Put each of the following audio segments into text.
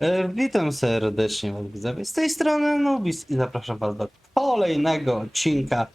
E, Witam serdecznie widzowie. Z tej strony Nubis i zapraszam was do kolejnego odcinka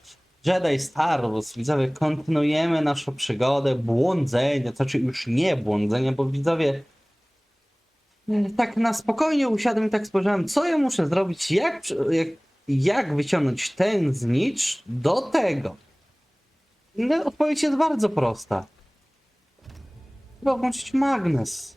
Jedi Star Wars. Widzowie, kontynuujemy naszą przygodę, błądzenie, to znaczy już nie błądzenie, bo widzowie e, tak na spokojnie usiadłem i tak spojrzałem, co ja muszę zrobić, jak, jak, jak wyciągnąć ten znicz do tego. No, odpowiedź jest bardzo prosta. Trzeba włączyć magnes.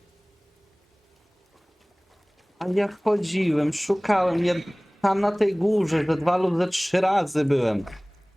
A ja chodziłem, szukałem, ja tam na tej górze ze dwa lub ze trzy razy byłem.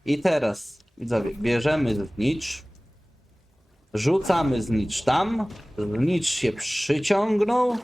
I teraz, widzowie, bierzemy znicz, rzucamy znicz tam, znicz się przyciągnął.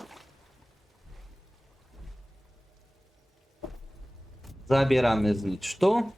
Zabieramy znicz tu.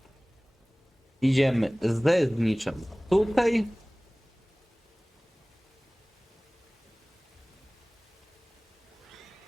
Idziemy ze zniczem tutaj.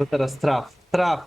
To teraz traf, traf.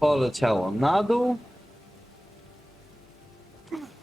Poleciało na dół.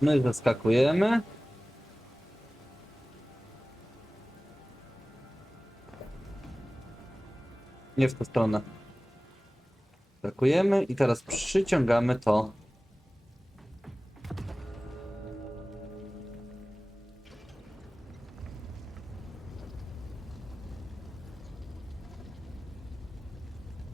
My zaskakujemy. Nie w tę stronę. Skakujemy i teraz przyciągamy to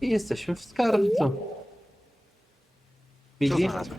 I jesteśmy w skarbcu. Co Widzi? znalazłeś?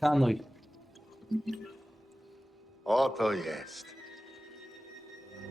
Kanuj. Oto jest.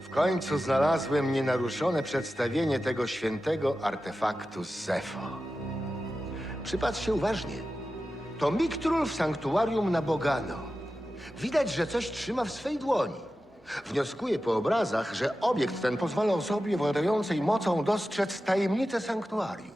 W końcu znalazłem nienaruszone przedstawienie tego świętego artefaktu z Zefo. Przypatrz się uważnie. To Miktrul w sanktuarium na Bogano. Widać, że coś trzyma w swej dłoni. Wnioskuję po obrazach, że obiekt ten pozwala osobie władającej mocą dostrzec tajemnicę sanktuarium.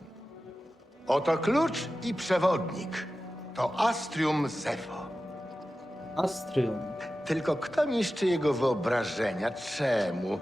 Oto klucz i przewodnik. To Astrium Zefo. Astrium. Tylko kto niszczy jego wyobrażenia? Czemu?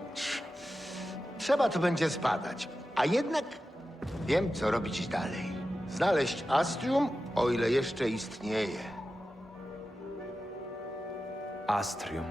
Trzeba to będzie zbadać. A jednak wiem, co robić dalej. Znaleźć Astrium, o ile jeszcze istnieje. Astrium.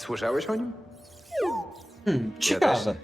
Słyszałeś o nim? Ciekawe.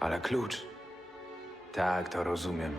Ale klucz. Tak, to rozumiem.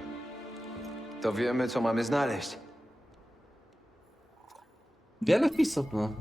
To wiemy, co mamy znaleźć. Wiele wpisów, no.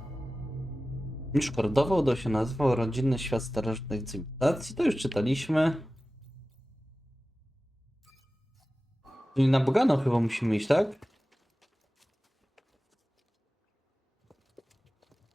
Niż kordowo udał się nazwał Rodzinny Świat Starożytnych Cywilizacji. To już czytaliśmy. Czyli na Bogano chyba musimy iść, tak?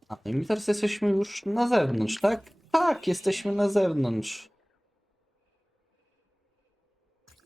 A, i my teraz jesteśmy już na zewnątrz, tak? Tak, jesteśmy na zewnątrz.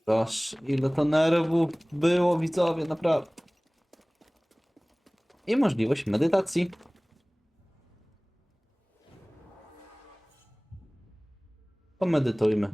Gosh, ile to nerwów było, widzowie, naprawdę. I możliwość medytacji. Pomedytujmy.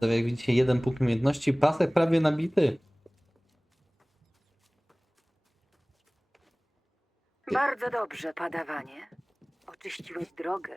Tak jak widzicie, jeden punkt umiejętności, pasek prawie nabity. Bardzo dobrze, padawanie. Oczyściłeś drogę.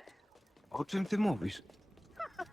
O czym ty mówisz?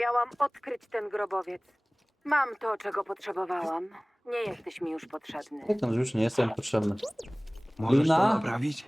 Miałam odkryć ten grobowiec. Mam to, czego potrzebowałam. Nie jesteś mi już potrzebny. Jak tam, że już nie jestem potrzebny. Możesz Lina? to naprawić?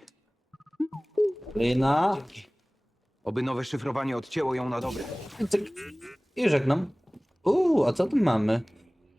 Lina. Oby nowe szyfrowanie odcięło ją na dobre. Cyk. I żegnam. Uuu, a co tu mamy?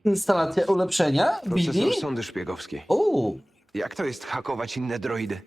Instalacja ulepszenia? Widzi? Procesor sondy szpiegowskiej. Uuu, Jak to jest hakować inne droidy?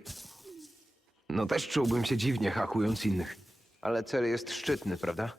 No też czułbym się dziwnie hakując innych. Ale cel jest szczytny, prawda?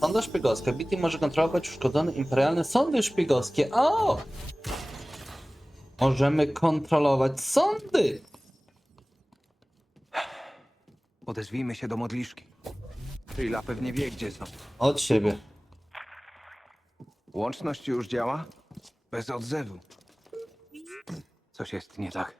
sonda szpiegowska. BT może kontrolować uszkodzone imperialne sądy szpiegowskie. O! Możemy kontrolować sądy! Odezwijmy się do modliszki. Trilla pewnie wie, gdzie są. Od siebie. Łączność już działa? Bez odzewu. Coś jest nie tak.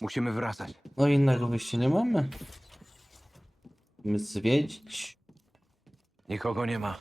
Musimy wracać. No innego wyjścia nie mamy. Musimy zwiedzić. Nikogo nie ma.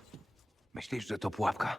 Myślisz, że to pułapka?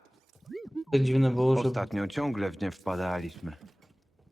Tak dziwne było, że... Ostatnio ciągle w nie wpadaliśmy.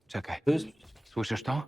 Czekaj, To jest słyszysz to?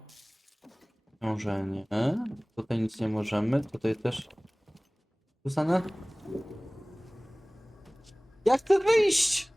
Może nie. Tutaj nic nie możemy. Tutaj też. Susanę? Jak chcę wyjść?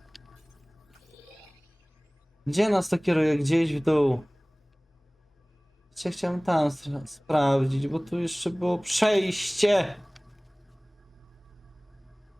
Gdzie nas to kieruje? Gdzieś w dół. Cię chciałem tam spra- sprawdzić, bo tu jeszcze było przejście.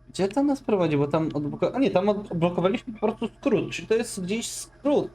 Gdzie to nas prowadzi? Bo tam odblokowaliśmy. A nie, tam od- odblokowaliśmy po prostu skrót. Czyli to jest gdzieś skrót.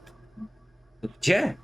Gdzie?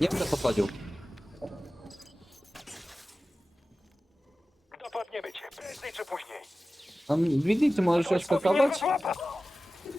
Nie będę podchodził. Dopadniemy cię, prędzej czy później. Tam widzi, ty możesz Ktoś powinien złapać.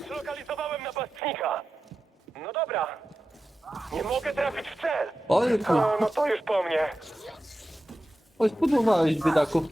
Zlokalizowałem napastnika. No dobra. Nie mogę trafić w cel. Ojku, A, no to już po mnie. oj, spudłowałeś biedaku.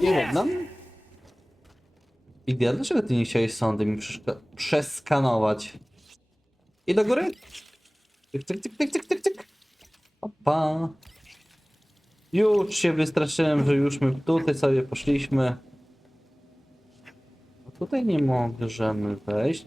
Nie nam? Idia, dlaczego ty nie chciałeś sądy mi przeskanować? I do góry? Tyk, tyk, tyk, tyk, tyk, tyk, tyk. Opa. Już się wystraszyłem, że już my tutaj sobie poszliśmy. A tutaj nie możemy wejść.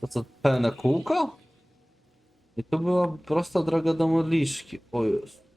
To co, pełne kółko? I tu była prosta droga do modliszki. O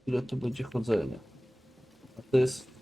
ile tu będzie chodzenia. A to jest...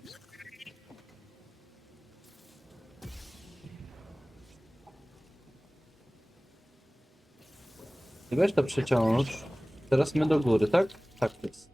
weź to przeciąż. Teraz my do góry, tak? Tak jest.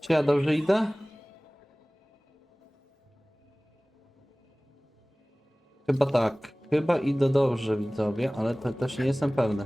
Czy ja dobrze idę? Chyba tak. Chyba idę dobrze, widzowie, ale to też nie jestem pewny.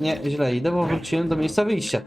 Nie, źle idę, bo wróciłem do miejsca wyjścia.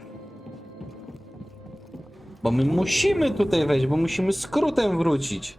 Bo my musimy tutaj wejść, bo musimy skrótem wrócić.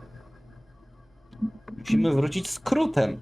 Musimy wrócić skrótem.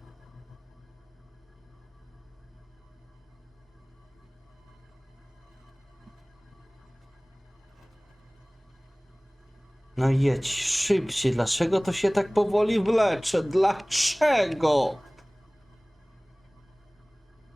No jedź szybciej, dlaczego to się tak powoli wlecze? Dlaczego?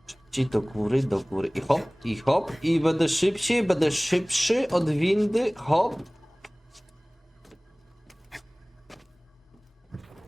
Szybciej do góry, do góry i hop, i hop, i będę szybciej, będę szybszy od windy, hop.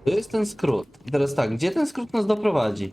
To jest ten skrót. I teraz tak, gdzie ten skrót nas doprowadzi?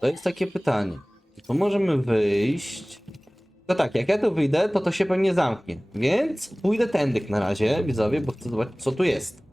To jest takie pytanie. Tu możemy wyjść. To tak, jak ja tu wyjdę, to to się pewnie zamknie. Więc pójdę tędy na razie, widzowie, bo chcę zobaczyć, co tu jest.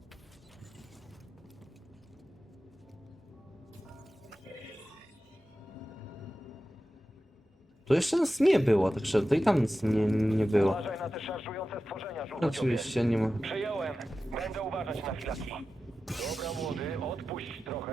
Tu jeszcze nas nie było, także to i tam nic nie, nie było. Uważaj na te szarżujące stworzenia. Oczywiście nie ma. Przyjąłem. Będę uważać na. Dobra, młody, odpuść trochę.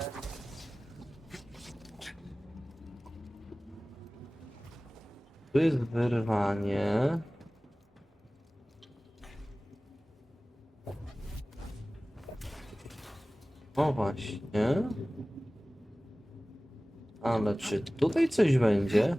Tu jest wyrwanie. O właśnie. Ale czy tutaj coś będzie?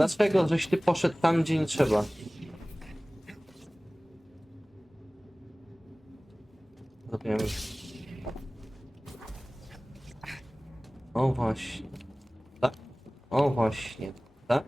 Dlaczego żeś ty poszedł tam, gdzie nie trzeba? Zrobimy. O właśnie. Tak? O właśnie. Tak?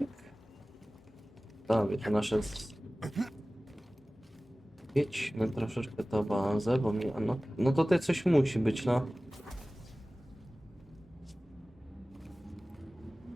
Dobra, to nasze... Jedźmy troszeczkę tą bazę, bo mi... No, no tutaj coś musi być, no.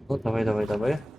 No dawaj, dawaj, dawaj.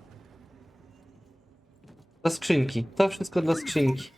Dla skrzynki. To wszystko dla skrzynki.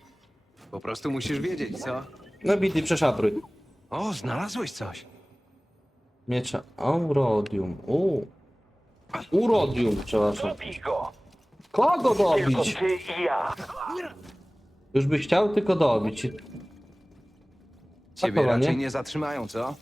Po prostu musisz wiedzieć, co? No bity, przeszabruj. O, znalazłeś coś. Miecze Aurodium. U. Urodium, przepraszam. Go! Kogo Tylko dobić? ty i ja. Już by chciał tylko dobić. Ciebie Pakowanie. raczej nie zatrzymają, co?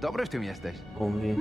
Dobry w tym jesteś. Mówi.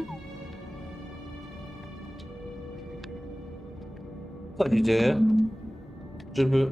Co się dzieje? Żeby...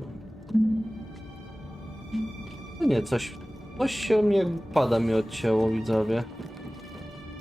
No nie, coś... Coś się jak pada mi odcięło, widzowie.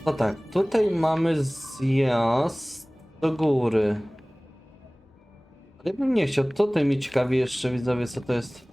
No tak, tutaj mamy zjazd do góry. Ale bym nie chciał. Tutaj mi ciekawi jeszcze widzowie co to jest.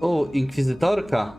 O, inkwizytorka.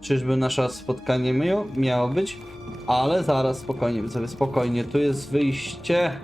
Czyżby nasze spotkanie miało być? Ale zaraz spokojnie, widzowie, spokojnie. Tu jest wyjście.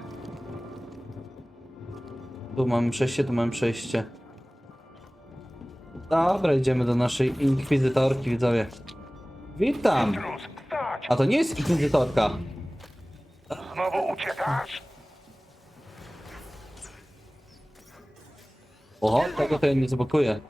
Tu mamy przejście, tu mamy przejście. Dobra, idziemy do naszej inkwizytorki, widzowie. Witam! Wstać! A to nie jest inkwizytorka. Znowu uciekasz? Oho, tego to ja nie zablokuję.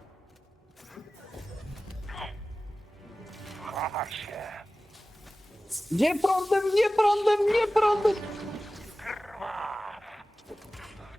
Nie prądem, nie prądem, nie prądem!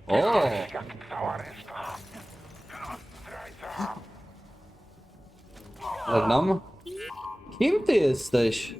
O! Jak cała reszta. Zdrajca. Żegnam. Kim ty jesteś?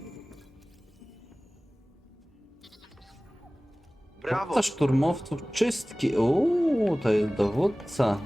Brawo! Dowódca szturmowców czystki. Uuu, to jest dowódca.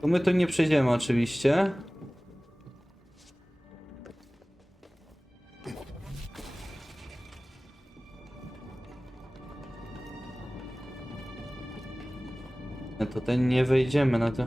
To my tu nie przejdziemy oczywiście. Tutaj nie wejdziemy na to.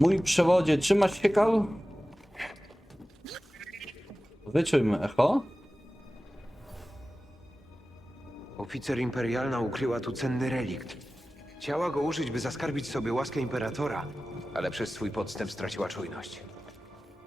Mój przewodzie, trzymasz się kał? Wyczujmy echo. Oficer imperialna ukryła tu cenny relikt. Chciała go użyć, by zaskarbić sobie łaskę imperatora, ale przez swój podstęp straciła czujność.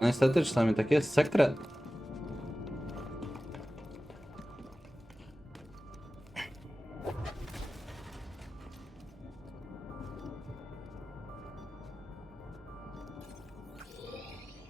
No niestety, czasami tak jest sekret.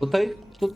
Tutaj? Tu...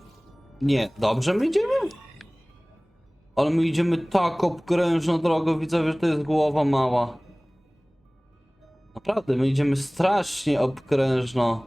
Nie, dobrze my idziemy? Ale my idziemy tak obkrężną drogą, widzę, że to jest głowa mała. Naprawdę, my idziemy strasznie obkrężno.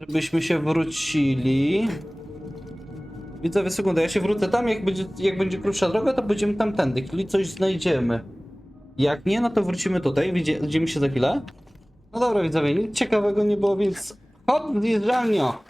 Żebyśmy się wrócili. Widzowie, sekundę, ja się wrócę tam, jak będzie, jak będzie krótsza droga, to będziemy tamtędy, czyli coś znajdziemy. Jak nie, no to wrócimy tutaj, widzimy się za chwilę. No dobra, widzowie, nic ciekawego nie było, więc hop, zjeżdżalnia!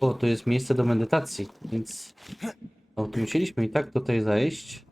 O, tu jest miejsce do medytacji, więc... O, musieliśmy i tak tutaj zejść,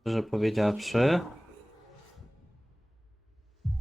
szczerze powiedziawszy.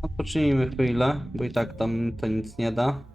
Odpocznijmy chwilę, bo i tak tam to nic nie da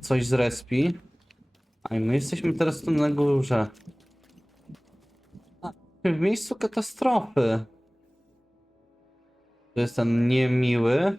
coś zrespi. A my jesteśmy teraz tu na górze. A, w miejscu katastrofy. To jest ten niemiły.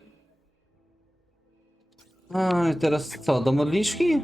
A i teraz co, do modliszki?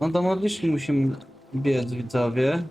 No do modliszki musimy biec, widzowie.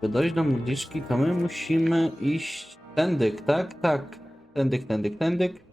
By dojść do modliszki, to my musimy iść tędyk, tak? Tak. Tędyk, tędyk, tędyk.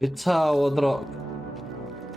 I całą drogę.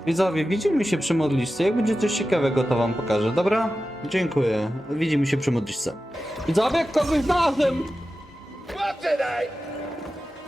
Widzowie, widzimy się przy modliszce. Jak będzie coś ciekawego, to wam pokażę, dobra? Dziękuję. Widzimy się przy modliszce. Widzowie, kogoś znalazłem! Poczynaj!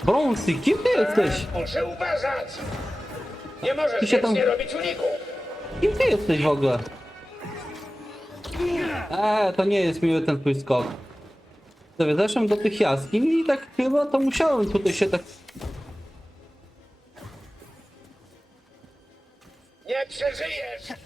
Brązy, kim ty jesteś? Muszę uważać! Nie możesz Ty się tam- wiecznie robić uników! Kim ty jesteś w ogóle? Eee, to nie jest miły ten twój skok. Zeszłem do tych jaskiń i tak chyba to musiałem tutaj się tak... Nie przeżyjesz!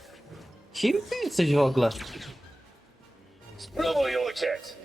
Kim ty jesteś w ogóle? Spróbuj uciec!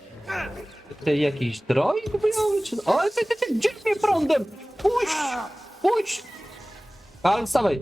Ty jakiś droid wyjął, czy... O, ty, ty, ty, gdzie mnie prądem? Puść! Puść! Ale wstawaj!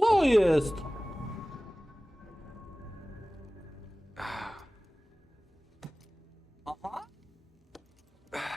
Co jest? Aha.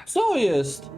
Co jest?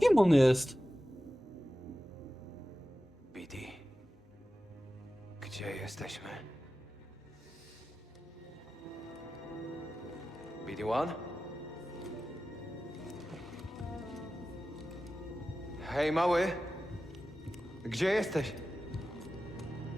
Kim on jest? BD. Gdzie jesteśmy? BD-1? Hej, mały! Gdzie jesteś?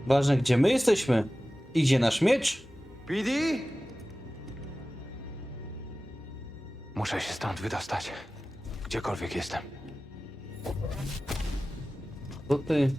Ważne, gdzie my jesteśmy? Idzie nasz miecz? BD? Muszę się stąd wydostać. Gdziekolwiek jestem. Tutaj.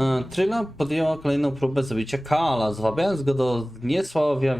E, Tryla podjęła kolejną próbę zabicia Kala, zwabiając go do niesławia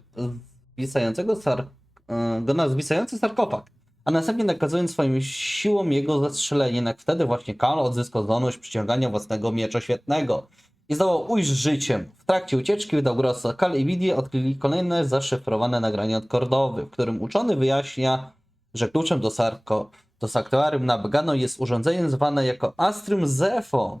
zwisającego sar... e, go na zwisający sarkofag. a następnie nakazując swoim siłom jego zastrzelenie. Jednak wtedy właśnie Kal odzyskał zdolność przyciągania własnego miecza świetnego i zdołał ujść życiem. W trakcie ucieczki wydał głos Kal i Widie odkryli kolejne zaszyfrowane nagranie od Kordowy, w którym uczony wyjaśnia, że kluczem do, Sarko, do sanktuarium na Begano jest urządzenie zwane jako Astrium Zepho.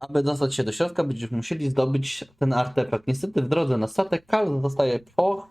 Aby dostać się do środka, będziemy musieli zdobyć ten artefakt. Niestety w drodze na statek Kal zostaje po,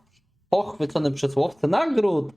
pochwycony przez łowcę nagród.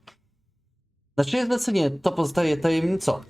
Na czyje zlecenie to pozostaje tajemnicą.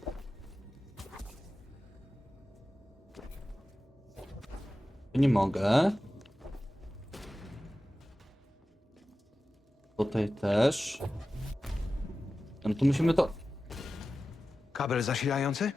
Nie mogę. Tutaj też. No tu musimy to. Kabel zasilający?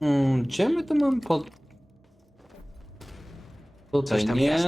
Hmm, gdzie my to mamy pod. Tutaj Coś tam nie. jest.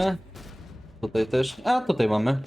Tutaj też. A tutaj mamy.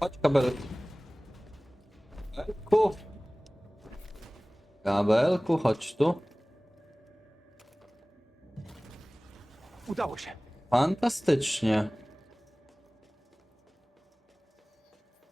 Chodź kabelek. Kabelku. Kabelku, chodź tu. Udało się. Fantastycznie.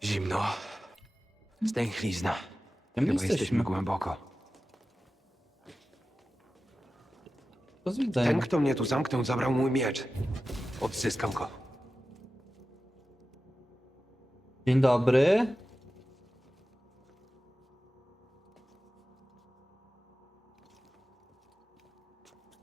Zimno. Stęchlizna. Gdzie my Chyba jesteśmy jesteśmy? głęboko. Do widzenia. Ten, kto mnie tu zamknął, zabrał mój miecz. Odzyskam go. Dzień dobry.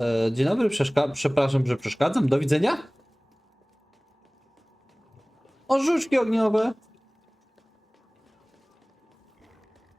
E, dzień dobry, przeszka- przepraszam, że przeszkadzam. Do widzenia. O, żuczki ogniowe.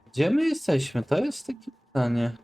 Gdzie my jesteśmy? To jest takie pytanie.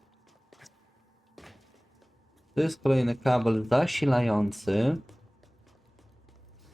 To jest kolejny kabel zasilający.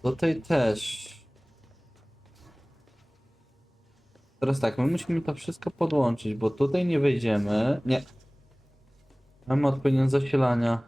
Tutaj też. Teraz tak, my musimy to wszystko podłączyć, bo tutaj nie wejdziemy. Nie. Mamy odpowiednią zasilania.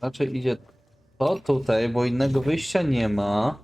Raczej idzie to tutaj, bo innego wyjścia nie ma.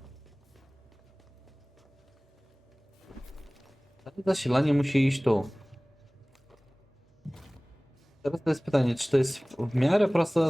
Zasilanie musi iść tu. Teraz to jest pytanie, czy to jest w miarę proste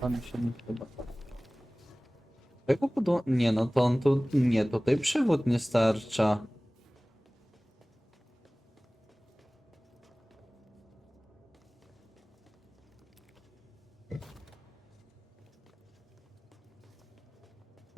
Tam się nie chyba. Tego podło... Nie no, to on tu... Nie, tutaj przewód nie starcza.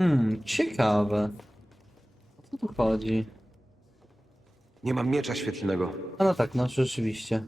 Hmm, ciekawe. O co tu chodzi? Nie mam miecza świetlnego. A no tak, no rzeczywiście.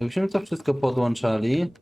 Jakbyśmy to wszystko podłączali.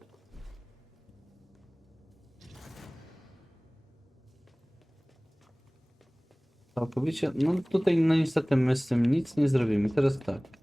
Całkowicie, no tutaj no niestety my z tym nic nie zrobimy. Teraz tak.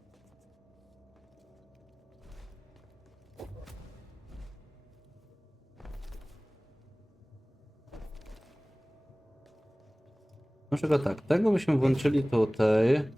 Na przykład tak, tego byśmy włączyli tutaj.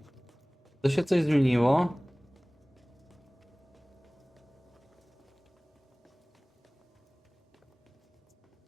To się coś zmieniło.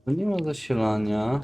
Tu nie ma zasilania.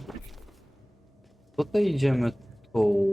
Tutaj idziemy tu.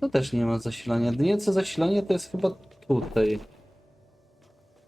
To też nie ma zasilania. Jedynie co zasilanie to jest chyba tutaj.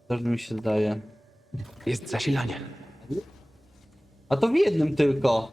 Tak mi się zdaje. Jest zasilanie. A to w jednym tylko.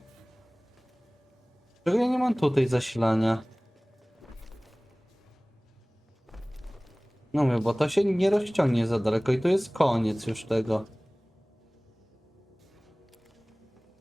Czego ja nie mam tutaj zasilania? No mówię, bo to się nie rozciągnie za daleko i to jest koniec już tego.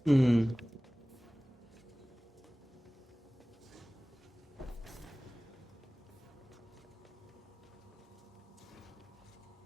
Hmm.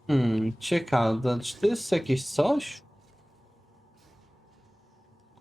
Hmm, ciekawe, czy to jest jakieś coś?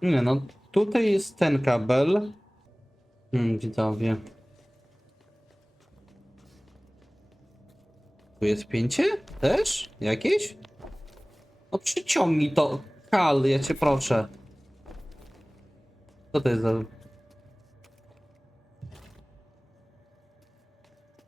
Nie no, tutaj jest ten kabel. Hmm, widzowie. Tu jest pięcie? Też? Jakieś? No przyciągnij to, Kal, ja cię proszę. Co to jest za...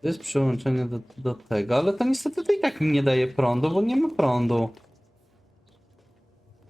To jest przyłączenie do, do tego, ale to niestety to i tak mi nie daje prądu, bo nie ma prądu.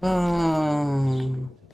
A,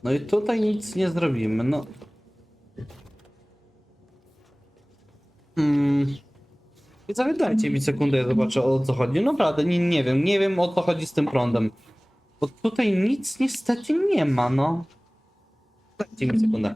No i tutaj nic nie zrobimy, no. Hmm. I dajcie mi sekundę, ja zobaczę o co chodzi. No Naprawdę, nie, nie wiem, nie wiem o co chodzi z tym prądem. Bo tutaj nic niestety nie ma, no. Dajcie mi sekundę.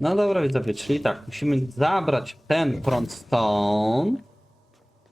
No dobra, widzowie, czyli tak, musimy zabrać ten prąd stąd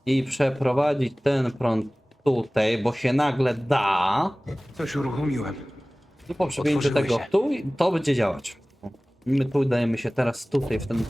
i przeprowadzić ten prąd tutaj, bo się nagle da. Coś uruchomiłem. I po przewinięciu Otworzyły tego się. tu, i to będzie działać. My tu dajemy się teraz tutaj w ten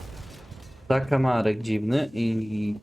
zakamarek dziwny i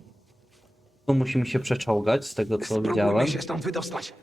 tu musimy się przeczołgać z tego co widziałem. Spróbujmy się stąd wydostać.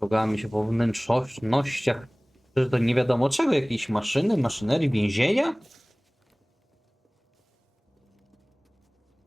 Czołgamy się po wnętrznościach. Że to nie wiadomo czego, jakiejś maszyny, maszynerii, więzienia?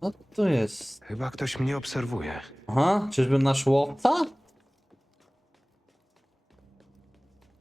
No to jest. Chyba ktoś mnie obserwuje. Aha, czyżby nasz łowca?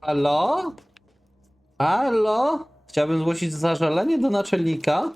Halo? Halo? Chciałbym zgłosić zażalenie do naczelnika.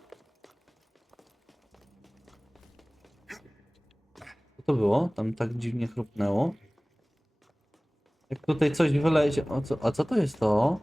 Co to było? Tam tak dziwnie chrupnęło. Jak tutaj coś wylecie. O, co, a co to jest to?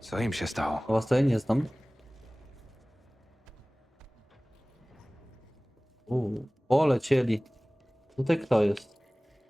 Co im się stało? O was to ja nie znam. Uuu, polecieli. Tutaj kto jest?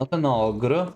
No ten ogr.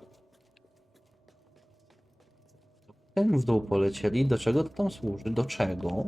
Ten w dół polecieli. Do czego to tam służy? Do czego?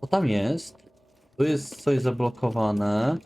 Co tam jest? Tu jest coś zablokowane.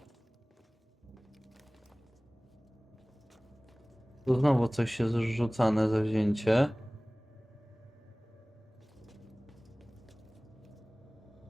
Tu znowu coś jest zrzucane za wzięcie.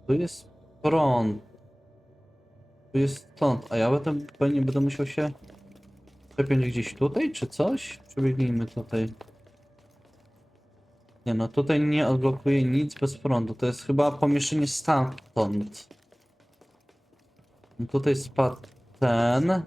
Tu jest prąd. Tu jest stąd, a ja będę, pewnie będę musiał się przepiąć gdzieś tutaj, czy coś? Przebiegnijmy tutaj. Nie no, tutaj nie odblokuje nic bez prądu. To jest chyba pomieszczenie stamtąd. No Tutaj spadł ten.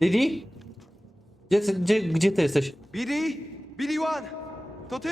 Didi? Gdzie, ty- gdzie, gdzie ty jesteś? Billy One! To ty?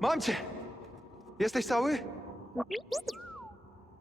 Mam cię! Jesteś cały?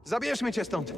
Zabierzmy cię stąd!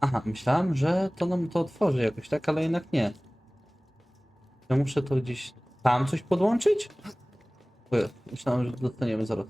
Aha, myślałem, że to nam to otworzy jakoś, tak? Ale jednak nie. Ja muszę to gdzieś tam coś podłączyć? Ojej, Myślałem, że dostaniemy zaraz.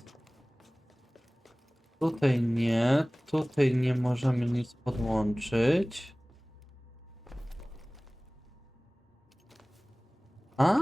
Tutaj nie, tutaj nie możemy nic podłączyć. A,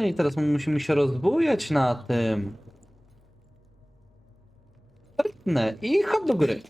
i teraz musimy się rozbujać na tym. Sprytne. I hop do gry.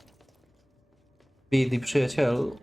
Billy, przyjacielu.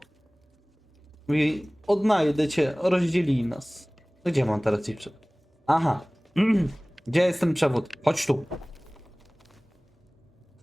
Mówi, odnajdę cię, rozdzieli nas. Gdzie mam teraz ci przewód? Aha. Gdzie jest ten przewód? Chodź tu.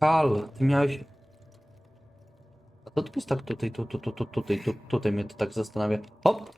Kal, ty miałeś... A to jest tak tutaj, tu, tu, tu, tu, tutaj, tu, tutaj mnie to tak zastanawia. Hop.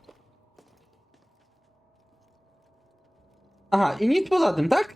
Aha, i nic poza tym, tak?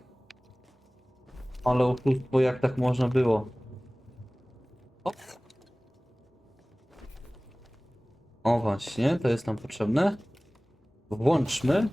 Ale oszustwo, jak tak można było? Hop. O właśnie, to jest nam potrzebne. Włączmy.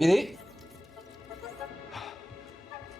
Billy?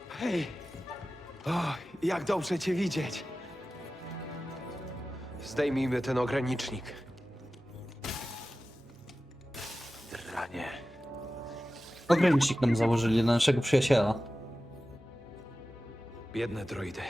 Hej! O, jak dobrze cię widzieć! Zdejmijmy ten ogranicznik. Dranie. Ogranicznik nam założyli na naszego przyjaciela. Biedne droidy.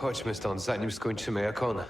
Chodźmy stąd, zanim skończymy jak ona.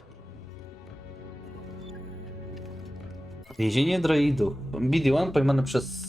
Więzienie droidów. BD-1 pojmane przez...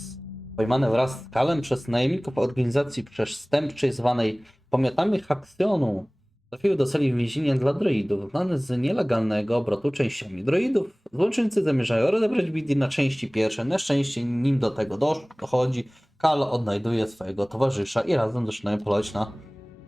Pojmane wraz z Kalem przez najemników organizacji przestępczej zwanej Pomiotami Haksionu trafiły do celi więzienia dla droidów, znane z nielegalnego obrotu częściami droidów. Złoczyńcy zamierzają rozebrać BD na części pierwsze. Na szczęście nim do tego dochodzi, Kal odnajduje swojego towarzysza i razem zaczynają polować na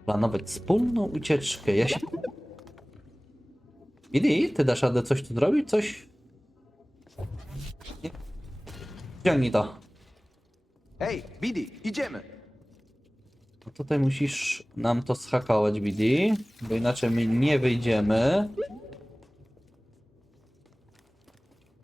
planować wspólną ucieczkę. Ja się... BD, ty dasz radę coś tu zrobić? Coś... Ciągnij to. Hej, Bidi, idziemy! No tutaj musisz nam to schakować, BD, bo inaczej my nie wyjdziemy.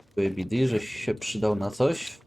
Dziękuję, BD, żeś się przydał na coś.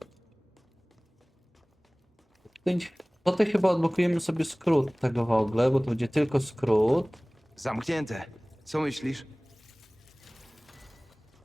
Tutaj, tutaj chyba odblokujemy sobie skrót tego w ogóle, bo to będzie tylko skrót. Zamknięte. Co myślisz?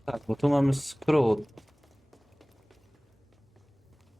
Tak, bo tu mamy skrót.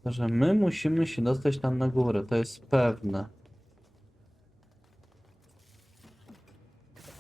Że my musimy się dostać tam na górę, to jest pewne.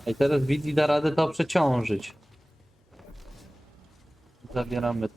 I teraz Widi da radę to przeciążyć. Zabieramy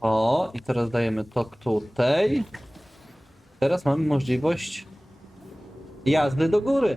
to i teraz dajemy to tutaj. Teraz mamy możliwość jazdy do góry.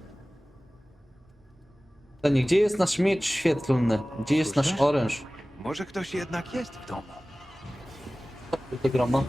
Pytanie, gdzie jest nasz miecz świetlny? Gdzie jest nasz Słyszysz? oręż? Może ktoś jednak jest w domu. do groma.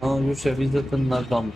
O, już ja widzę ten nasz dom.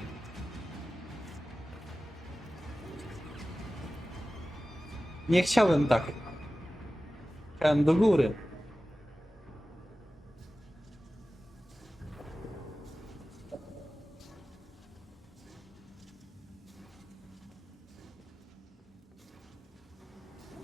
Nie chciałem tak. Chciałem do góry.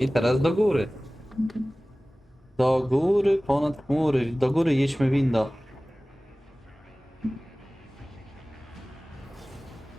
I teraz do góry. Do góry, ponad chmury. Do góry jedźmy windo.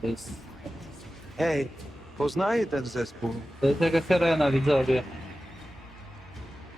To jest, Hej, poznaję ten zespół. to jest jakaś arena, widzowie.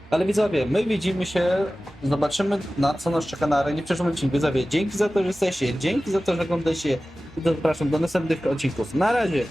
Ale widzowie, my widzimy się, zobaczymy na co nas czeka na arenie w przyszłym odcinku. Widzowie, dzięki za to, że jesteście, dzięki za to, że oglądacie i zapraszam do następnych odcinków. Na razie!